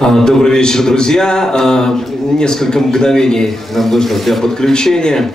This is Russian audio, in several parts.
А, добрый вечер, друзья. А, несколько мгновений нам нужно для подключения.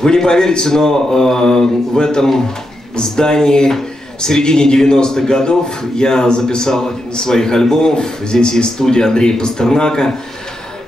Вы не поверите, но а, в этом здании в середине 90-х годов я записал своих альбомов. Здесь есть студия Андрея Пастернака.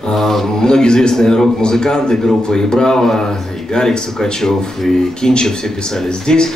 Многие известные рок-музыканты группы и Браво, Гарик Сукачев, и Кинчев все писали здесь.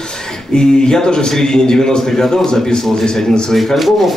И я тоже в середине 90-х годов записывал здесь один из своих альбомов.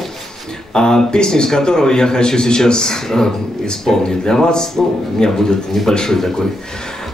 А песню, из которого я хочу сейчас э, исполнить для вас, ну, у меня будет небольшой такой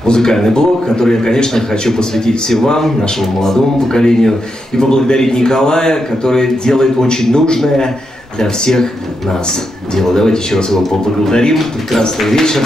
музыкальный блок, который я, конечно, хочу посвятить всем вам, нашему молодому поколению, и поблагодарить Николая, который делает очень нужное для всех нас дело. Давайте еще раз его поблагодарим. Прекрасный вечер.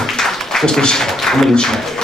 Ну что ж, мы начинаем.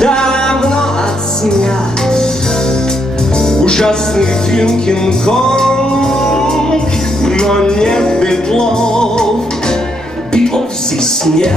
Давно отснят Ужасный фильм Кинг-Конг Но нет битлов, Бетлов здесь нет.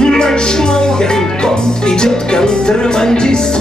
Ночной Гонконг идет контрабандист.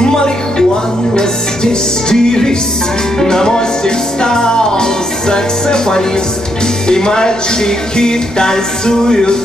Марихуана здесь мальчики танцуют.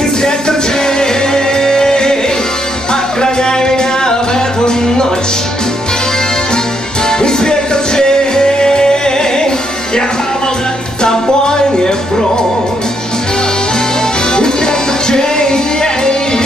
Инспектор Джей, охраняй меня в эту ночь. Инспектор Джей, я поболтать с тобой не прочь. Инспектор Джей,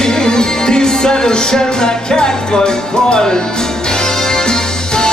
ты совершенно как твой коль.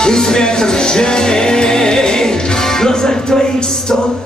Инспектор Джей, глазах твоих стон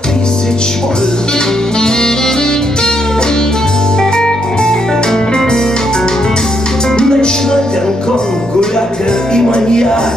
маньяк.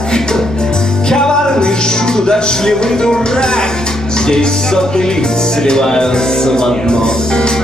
Коварный, удачливый дурак. Здесь сотни сливаются в одно.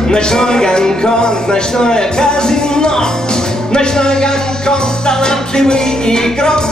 Ночной Гонконг, ночное казино. Ночной Гонконг, талантливый игрок.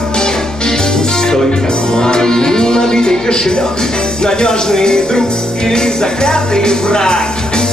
Пустой карман, набитый кошелек. Надежный друг или закрытый враг.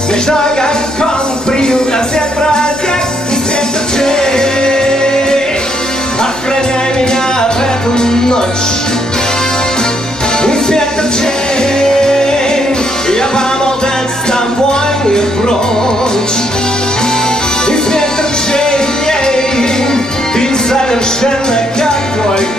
Ночной Гонконг, приют для всех враг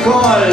call.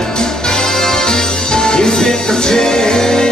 You've been betrayed.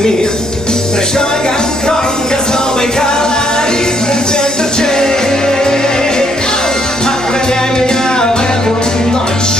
мир Ночного Гонконга Снова колорит Цвет ночей Отправляй меня в эту ночь.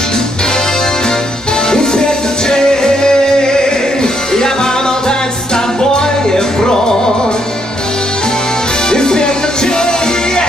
Цвет ночей Я поболтать с тобой не прочь Цвет ночей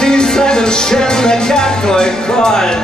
Ты совершенно как твой коль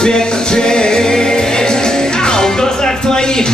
Цвет ночей в глазах твоих.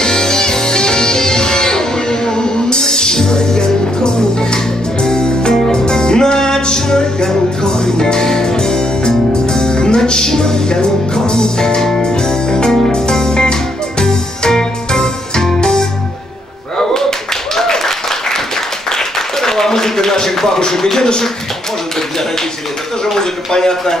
Музыка наших бабушек и дедушек. Может быть, для родителей это тоже музыка понятна.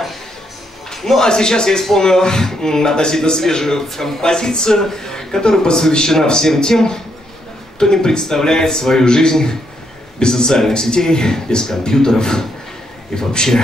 Ну, а сейчас я исполню относительно свежую композицию, которая посвящена всем тем, кто не представляет свою жизнь без социальных сетей, без компьютеров и вообще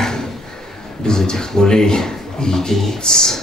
без этих нулей и единиц.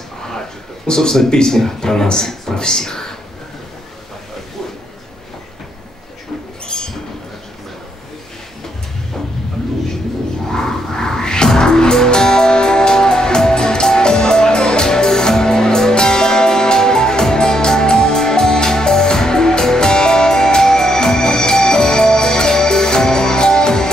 Ну, собственно, песня про нас, про всех.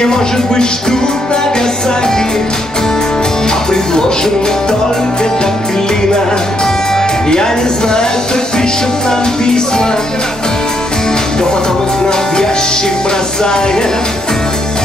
Меня, может быть, ждут Нагасаки А предложены только для клина. Я не знаю, кто пишет нам письма. Кто потом их нам в ящик бросает.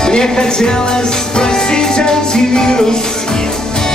Мне хотелось спросить антивирус.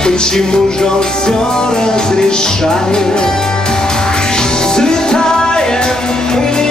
Почему же он все разрешает? Взлетаем мы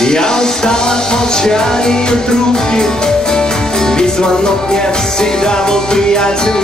Я устал от молчания трубки ведь звонок мне всегда был приятен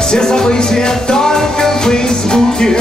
Все события только в Фейсбуке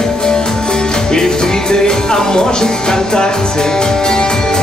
Или в Твиттере, а может ВКонтакте.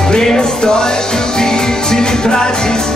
Время стоит любить или тратить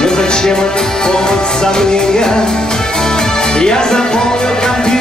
Но зачем этот повод сомнения? Я заполню компьютеру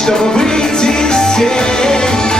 чтобы выйти из тени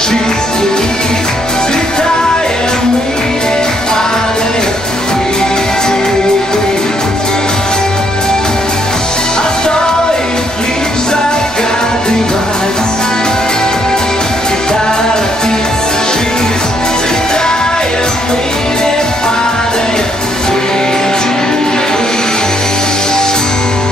жизни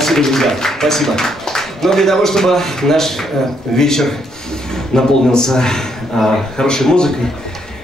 Спасибо, друзья. Спасибо. Но для того, чтобы наш э, вечер наполнился э, хорошей музыкой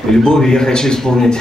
и любовью, я хочу исполнить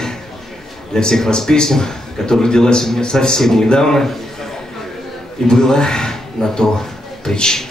для всех вас песню, которая родилась у меня совсем недавно и была на то причина.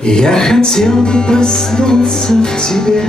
Я хотел бы проснуться в тебе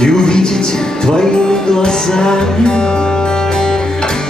и увидеть твоими глазами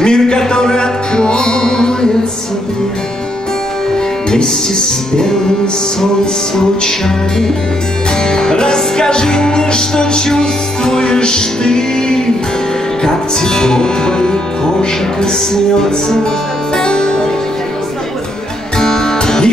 Мир, который откроется мне. Вместе с первыми солнца лучами Расскажи мне, что чувствуешь ты Как тепло твоей кожи коснется.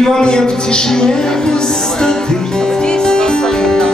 Во мне в тишине пустоты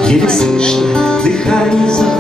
Еле слышно дыхание запрется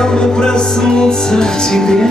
хотел бы проснуться в тебе.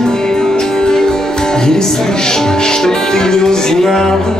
Еле слышно, чтоб ты не узнала.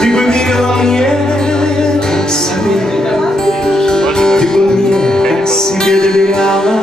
Ты бы верила мне как себе Ты бы мне как себе доверяла.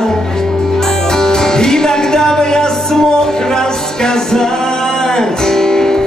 И тогда бы я смог рассказать.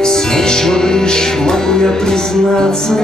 Все, о чем лишь могу я признаться.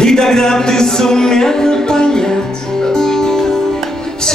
И тогда ты сумела понять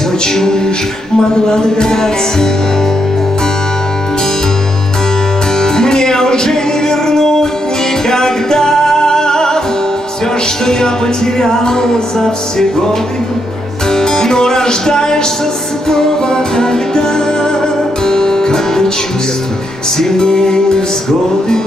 Все, о чем лишь могла догадаться Мне уже не вернуть никогда. Все, что я потерял за все годы. Но рождаешься снова тогда Когда чувства сильнее невзгоды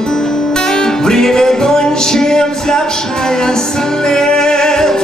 Время гончая, взявшая след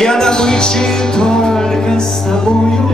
Я добычей только с тобою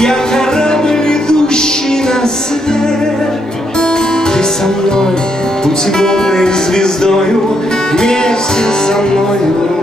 Я корабль, идущий на свет. Ты со мной, путеводной звездою Вместе со мною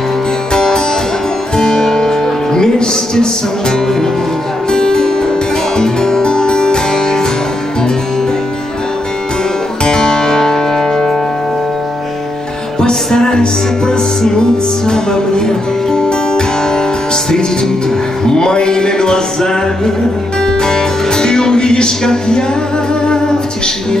тишине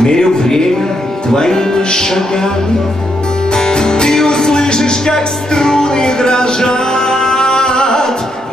Мерю время твоими шагами. Ты услышишь, как струны дрожат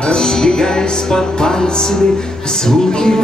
Разбегаясь под пальцами звуки.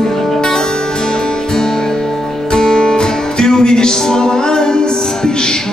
Ты увидишь слова не спеша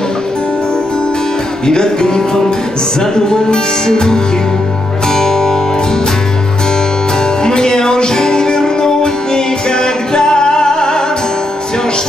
И над грифом задумались руки. Мне уже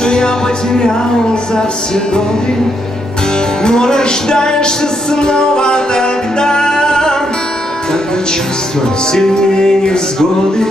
что я потерял за все годы. Но рождаешься снова тогда Когда чувства сильнее невзгоды.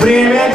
Время